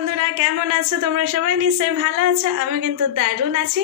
বন্ধুরা, কেমন আছো তোমরা সবাই? নিশ্চয়ই ভালো আছো। আমি কিন্তু দারুণ আছি।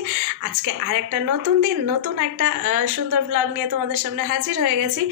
আজকে আর একটা নতুন দিন, নতুন একটা সুন্দর ব্লগ নিয়ে তোমাদের সামনে হাজির হয়ে গেছি।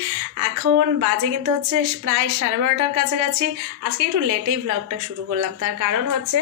এখন বাজে কিন্তু হচ্ছে প্রায় সাড়ে বারোটার কাছাকাছি। আজকে একটু লেটেই ব্লগটা শুরু করলাম। তার কারণ হচ্ছে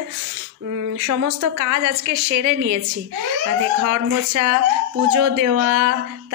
সমস্ত কাজ আজকে সেরে নিয়েছি। মানে ঘর মোছা পুজো দেওয়া,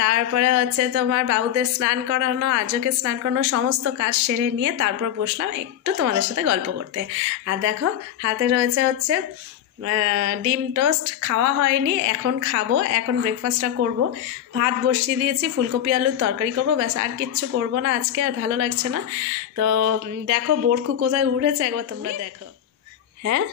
তারপরে হচ্ছে তোমার বাবুদের স্নান করানো, আজকে স্নান করানো, সমস্ত কাজ সেরে নিয়ে তারপর বসলাম একটু তোমাদের সাথে গল্প করতে। আর দেখো, হাতে রয়েছে হচ্ছে ডিম টোস্ট, খাওয়া হয়নি, এখন খাব, এখন ব্রেকফাস্টটা করব। ভাত বসিয়ে দিয়েছি, ফুলকপি, আলুর তরকারি করব, ব্যাস, আর কিচ্ছু করব না আজকে, আর ভালো লাগছে না। তো দেখো বরকু কোথায় উঠেছে একবার তোমরা দেখো। হ্যাঁ?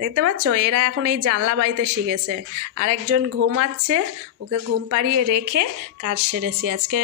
দেখতে পাচ্ছ? এরা এখন এই জানলা বাড়িতে শিখেছে। আর একজন ঘুমাচ্ছে, ওকে ঘুম পাড়িয়ে রেখে কাজ সেরেছি। আজকে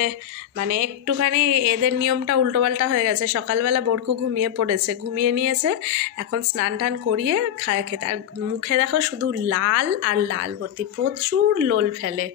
মানে একটুখানি এদের নিয়মটা উল্টোপাল্টা হয়ে গেছে। সকালবেলা বরকু ঘুমিয়ে পড়েছে, ঘুমিয়ে নিয়েছে, এখন স্নান টান করিয়ে খায় খেতে। আর মুখে দেখো শুধু লাল আর লাল ভর্তি, প্রচুর লোল ফেলে।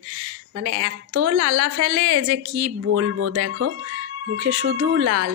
মানে এত লালা ফেলে যে কি বলব দেখো। মুখে শুধু লাল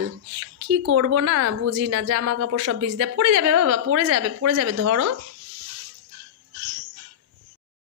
কি করব না বুঝি না জামা কাপড় সব ভিজতে পড়ে যাবে বাবা পড়ে যাবে পড়ে যাবে ধরো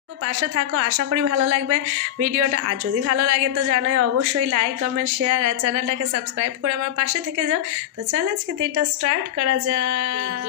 পাশে থাকো আশা করি ভালো লাগবে ভিডিওটা আর যদি ভালো লাগে তো জানোই অবশ্যই লাইক কমেন্ট শেয়ার আর চ্যানেলটাকে সাবস্ক্রাইব করে আমার পাশে থেকে যাও তো চল আজকে দিনটা স্টার্ট করা যাক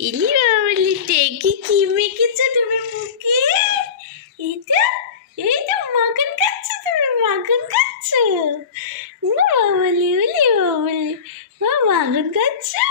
ইলি বাবলি টেকি কি মেখেছো তুমি মুখে এটা এই তো মাখন খাচ্ছো তুমি মাখন খাচ্ছো বাবলি উলি বাবলি মা মাখন খাচ্ছো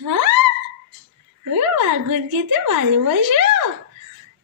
হ্যাঁ তুমি মাখন খেতে ভালোবাসো?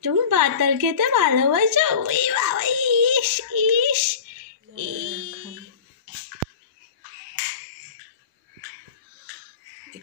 তুমি বাতাল খেতে ভালোবাসো? ওই বাবা ইস ইস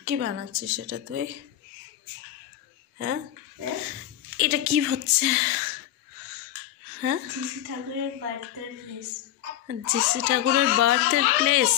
কি বানাচ্ছিস সেটা তুই? হ্যাঁ? এটা কি হচ্ছে? হ্যাঁ? ঠাকুরের বার্থডে প্লেস যিশু ঠাকুরের বার্থের প্লেস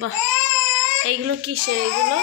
বাহ। এইগুলো কিসের? এগুলো?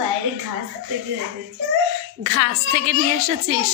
বাইরে ঘাস থেকে ঘাস থেকে নিয়ে এসেছিস?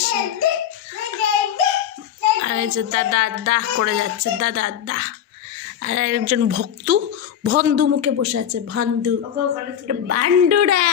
আর এই যে দাদা দাহ করে যাচ্ছে দাদা দাহ। আর একজন ভক্তু ভন্দু মুখে বসে আছে ভান্দু। তুলে বান্ডুরা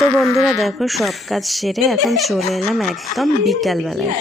তো বন্ধুরা দেখো সব কাজ সেরে এখন চলে এলাম একদম বিকালবেলায়।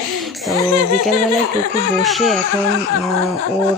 তো বিকালবেলায় টুকু বসে এখন ওর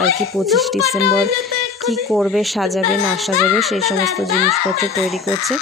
আর কি পঁচিশ ডিসেম্বর কি করবে, সাজাবে, না সাজাবে, সেই সমস্ত জিনিসপত্র তৈরি করছে।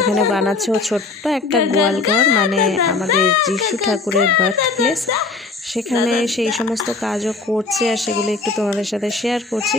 এখানে বানাচ্ছে ও ছোট্ট একটা গোয়াল ঘর মানে আমাদের যিশু ঠাকুরের বার্থ প্লেস সেখানে সেই সমস্ত কাজও করছে আর সেগুলো একটু তোমাদের সাথে শেয়ার করছি।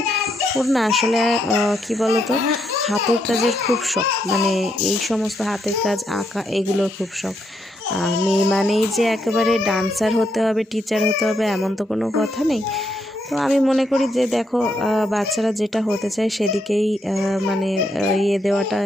ওর না আসলে কি বলতো, হাতের কাজের খুব শখ। মানে এই সমস্ত হাতের কাজ, আঁকা, এগুলোর খুব শখ। মেয়ে মানেই যে একেবারে ডান্সার হতে হবে টিচার হতে হবে, এমন তো কোনো কথা নেই। তো আমি মনে করি যে দেখো বাচ্চারা যেটা হতে চায় সেদিকেই মানে ইয়ে দেওয়াটা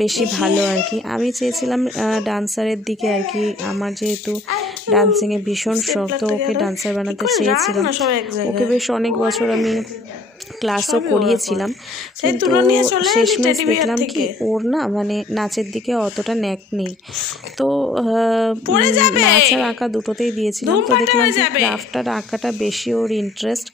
বেশি ভালো আর কি। আমি চেয়েছিলাম ডান্সারের দিকে আর কি। আমার যেহেতু ডান্সিংয়ে ভীষণ শখ তো ওকে ডান্সার বানাতে চেয়েছিলাম। ওকে বেশ অনেক বছর আমি ক্লাসও করিয়েছিলাম। সেই কিন্তু শেষমেশ দেখলাম কি ওর না মানে নাচের দিকে অতটা ন্যাক নেই। তো আহ, পড়ে উম, যাবে। নাচ আর আঁকা দুটোতেই দিয়েছিলাম। তো দেখলাম যে যাবে। ক্রাফটার আঁকাটা বেশি ওর ইন্টারেস্ট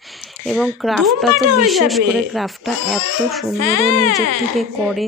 এবং ক্রাফটটা তো বিশেষ করে ক্রাফটটা এত সুন্দর ও নিজের থেকে করে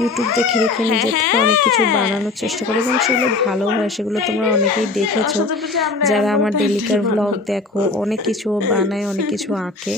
ইউটিউব দেখে দেখে হ্যাঁ, নিজের থেকে অনেক কিছু বানানোর চেষ্টা করে এবং সেগুলো ভালো হয় সেগুলো তোমরা অনেকেই দেখেছ। যারা আমার ডেলিকার ব্লগ দেখো অনেক কিছু বানায় অনেক কিছু আঁকে।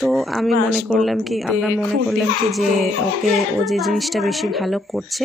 তো আমি মনে করলাম কি আমরা মনে করলাম কি যে ওকে ও যে জিনিসটা বেশি ভালো করছে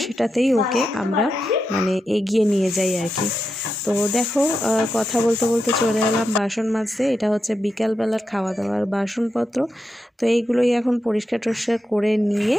সেটাতেই ওকে আমরা মানে এগিয়ে নিয়ে যাই আর কি। তো দেখো কথা বলতে বলতে চলে এলাম বাসন মাজতে। এটা হচ্ছে বিকালবেলার খাওয়া দাওয়ার বাসনপত্র। তো এইগুলোই এখন পরিষ্কার টরিষ্কার করে নিয়ে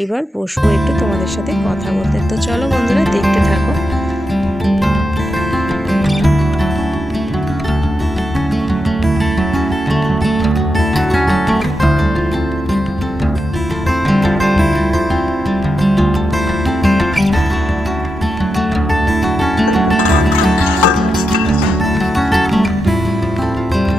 এইবার বসবো একটু তোমাদের সাথে কথা বলতে। তো চলো বন্ধুরা দেখতে থাকো।